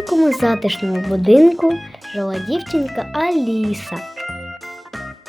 маленькому затишному будинку жила дівчинка Аліса.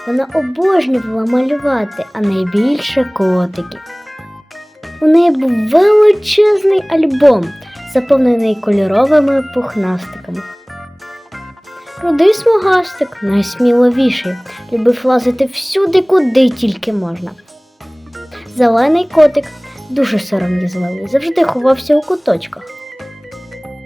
Вона обожнювала малювати, а найбільше котиків. У неї був величезний альбом, заповнений кольоровими пухнастиками. Рудий смугастик найсміливіший, любив лазити всюди, куди тільки можна. Зелений котик дуже сором'язливий, завжди ховався у куточках.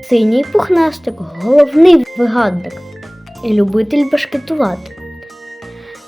Синій пухнастик головний вигадник і любитель башкетувати.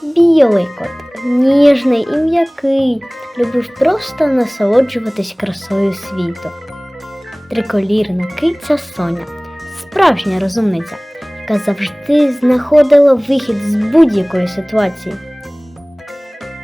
Білий кот ніжний і м'який, любив просто насолоджуватись красою світу. Триколірна киця Соня, справжня розумниця, яка завжди знаходила вихід з будь-якої ситуації.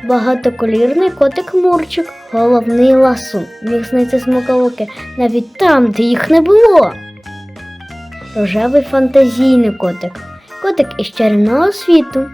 Багатоколірний котик Мурчик, головний ласун, міг знайти смаколики навіть там, де їх не було. Рожевий фантазійний котик, котик із чарівного світу.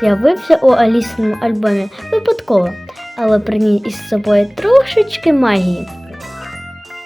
З'явився у Алісиному альбомі випадково, але приніс із собою трошечки магії.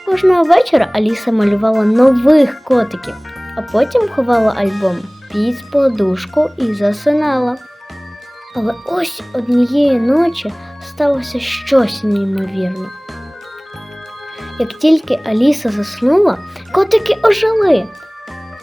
Кожного вечора Аліса малювала нових котиків, а потім ховала альбом під подушку і засинала. Але ось однієї ночі сталося щось неймовірне. Як тільки Аліса заснула, котики ожили.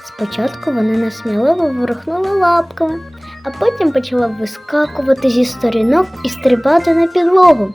Спочатку вони несміливо ворухнули лапками, а потім почала вискакувати зі сторінок і стрибати на підлогу.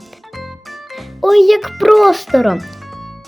Ой, як просторо!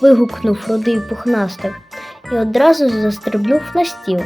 вигукнув рудий пухнастик і одразу застрибнув на стіл.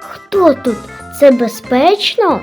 Хто тут? Це безпечно?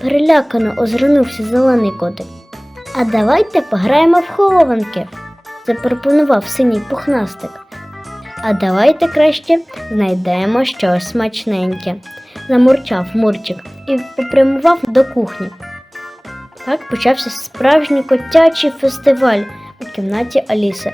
перелякано озирнувся зелений котик. А давайте пограємо в хованки, запропонував синій пухнастик. А давайте краще знайдемо щось смачненьке, замурчав Мурчик і попрямував до кухні. Так почався справжній котячий фестиваль у кімнаті Аліси.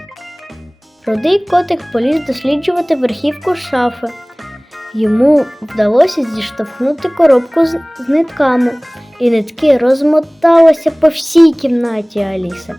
Рудий котик поліз досліджувати верхівку шафи. Йому вдалося зіштовхнути коробку з, нитками, і нитки розмоталися по всій кімнаті Аліси.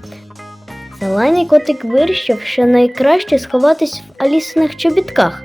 Зелений котик вирішив, що найкраще сховатись в Алісиних чобітках,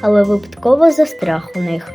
але випадково застряг у них.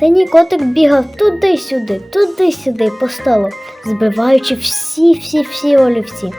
Синій котик бігав туди-сюди, туди-сюди по столу, збиваючи всі-всі-всі олівці.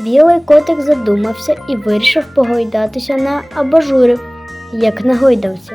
Білий котик задумався і вирішив погойдатися на абажурі, як на гойдавці.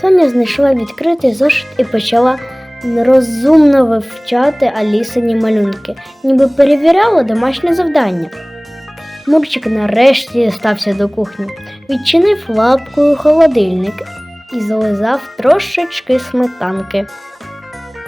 Соня знайшла відкритий зошит і почала розумно вивчати Алісині малюнки, ніби перевіряла домашнє завдання. Мурчик нарешті стався до кухні, відчинив лапкою холодильник і зализав трошечки сметанки.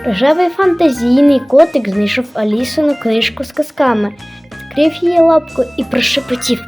Рожевий фантазійний котик знайшов Алісину книжку з казками, відкрив її лапку і прошепотів.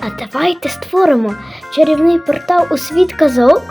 А давайте створимо чарівний портал у світ казок.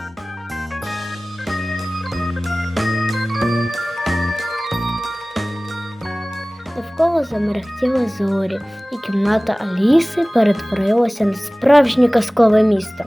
Замерехтіли зорі, і кімната Аліси перетворилася на справжнє казкове місто.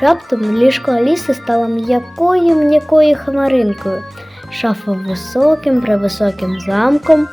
Раптом ліжко Аліси стало м'якою м'якою хмаринкою, шафа високим превисоким замком,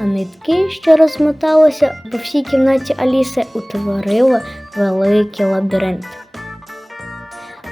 а нитки, що розмоталися по всій кімнаті Аліси, утворили великий лабіринт.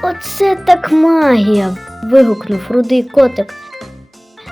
Оце так магія. вигукнув рудий котик.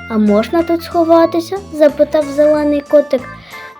А можна тут сховатися? запитав зелений котик,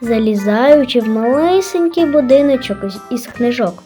залізаючи в малесенький будиночок із- книжок.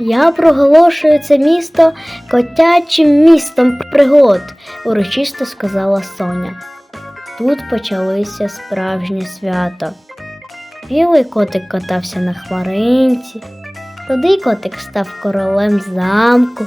Я проголошую це місто котячим містом пригод, урочисто сказала Соня. Тут почалися справжнє свято. Білий котик катався на хмаринці, рудий котик став королем замку,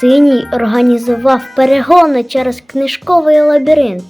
синій організував перегони через книжковий лабіринт.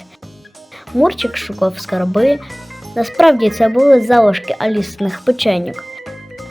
Мурчик шукав скарби. Насправді це були залишки алісних печеньок.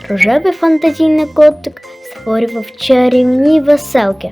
Рожевий фантазійний котик створював чарівні веселки.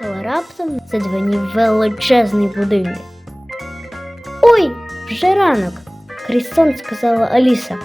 Але раптом задзвонів величезний будильник. Ой, вже ранок, крізь сказала Аліса.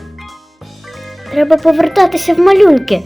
Треба повертатися в малюнки,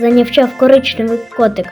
занівчав коричневий котик.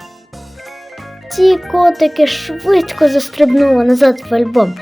Ці котики швидко застрибнули назад в альбом,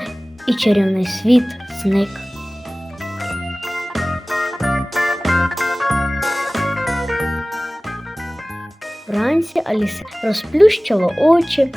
і чарівний світ зник. Вранці Аліса розплющила очі,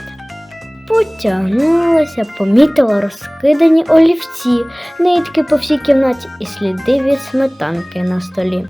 потягнулася, помітила розкидані олівці, нитки по всій кімнаті і сліди від сметанки на столі.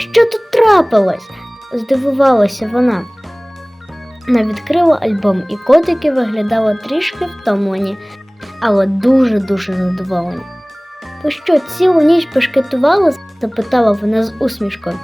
Що тут трапилось? здивувалася вона. Вона відкрила альбом, і котики виглядали трішки втомлені, але дуже-дуже задоволені. Ви що, цілу ніч пешкетували? запитала вона з усмішкою.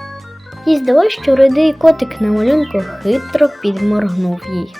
Їй здалося, що рудий котик на малюнку хитро підморгнув їй.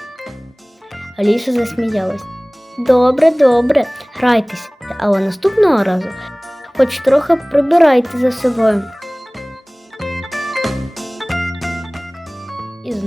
Аліса засміялась. Добре, добре, грайтеся, але наступного разу хоч трохи прибирайте за собою.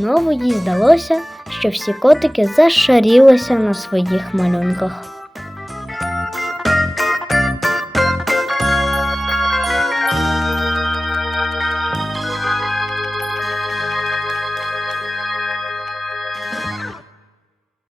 Знову їй здалося, що всі котики зашарілися на своїх малюнках.